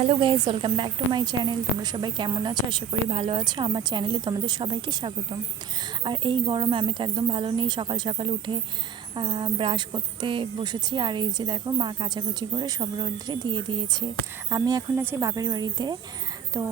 Hello guys welcome back to my channel. তোমরা সবাই কেমন আছো? আশা করি ভালো আছো। আমার চ্যানেলে তোমাদের সবাইকে স্বাগতম। আর এই গরমে আমি তো একদম ভালো নেই। সকাল সকাল উঠে ব্রাশ করতে বসেছি। আর এই যে দেখো, মা কাচাকুচি করে সব রোদ্রে দিয়ে দিয়েছে। আমি এখন আছি বাপের বাড়িতে। তো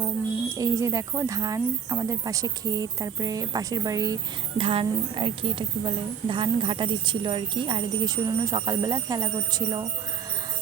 এই যে দেখো, ধান আমাদের পাশে ক্ষেত, তারপরে পাশের বাড়ি ধান আর কি, এটা কি বলে? ধান ঘাটা দিচ্ছিল আর কি। আর এদিকে শুনুন সকালবেলা খেলা করছিল।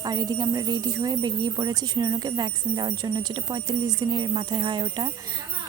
আর এদিকে আমরা রেডি হয়ে বেরিয়ে পড়েছি সুননুকে ভ্যাকসিন দেওয়ার জন্য, যেটা পঁয়তাল্লিশ দিনের মাথায় হয় ওটা।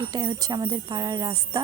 এটাই হচ্ছে আমাদের পাড়ার রাস্তা।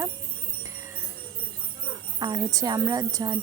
আর হচ্ছে আমরা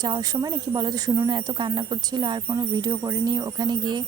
যাওয়ার সময় নাকি বলো তো শুনুন এত কান্না করছিল, আর কোনো ভিডিও করিনি। ওখানে গিয়ে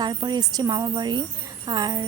তারপরে এসছে মামা বাড়ি আর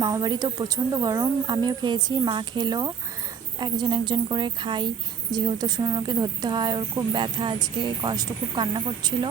মামা বাড়ি তো প্রচণ্ড গরম, আমিও খেয়েছি, মা খেলো। একজন একজন করে খাই, যেহেতু শুনুনকে ধরতে হয়, ওর খুব ব্যথা, আজকে কষ্ট, খুব কান্না করছিল।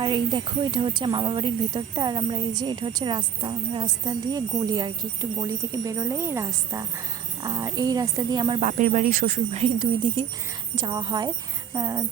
আর এই দেখো এটা হচ্ছে মামা বাড়ির ভেতরটা আর আমরা এই যে এটা হচ্ছে রাস্তা। রাস্তা দিয়ে গলি আর কি একটু গলি থেকে বেরোলেই রাস্তা। আর এই রাস্তা দিয়ে আমার বাপের বাড়ি শ্বশুর বাড়ি দুই দিকে যাওয়া হয়।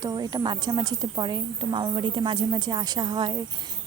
তো এটা মাঝামাঝিতে পড়ে তো মামা বাড়িতে মাঝে মাঝে আসা হয়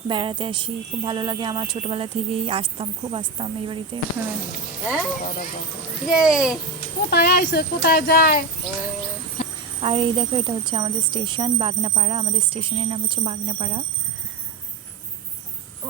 বেড়াতে আসি। খুব ভালো লাগে আমার ছোটোবেলা থেকেই আসতাম খুব আসতাম এই বাড়িতে। হ্যাঁ? কোথায় আইসে? কোথায় যায়? আর এই দেখো, এটা হচ্ছে আমাদের স্টেশন, বাগনাপাড়া। আমাদের স্টেশনের নাম হচ্ছে বাগনাপাড়া।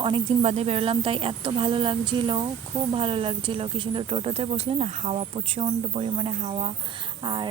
অনেক দিন বাদে বেরোলাম, তাই এত ভালো লাগছিল, খুব ভালো লাগছিল। কি সুন্দর টোটোতে বসলে না, হাওয়া, প্রচণ্ড পরিমাণে হাওয়া। আর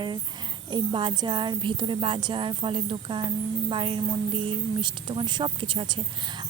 এই বাজার, ভেতরে বাজার, ফলের দোকান, বাড়ির মন্দির, মিষ্টির দোকান সব কিছু আছে।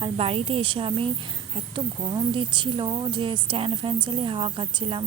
আর বাড়িতে এসে আমি এত গরম দিচ্ছিল যে স্ট্যান্ড ফ্যান চালিয়ে হাওয়া খাচ্ছিলাম।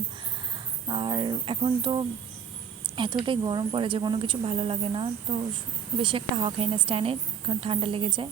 আর এখন তো এতটাই গরম পড়ে যে কোনো কিছু ভালো লাগে না। তো বেশি একটা হাওয়া খাই না, স্ট্যান্ডে কারণ ঠান্ডা লেগে যায়।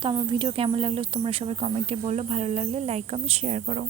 তো আমার ভিডিও কেমন লাগল তোমরা সবাই কমেন্টে বলল ভালো লাগলে লাইক কমেন্ট শেয়ার করো।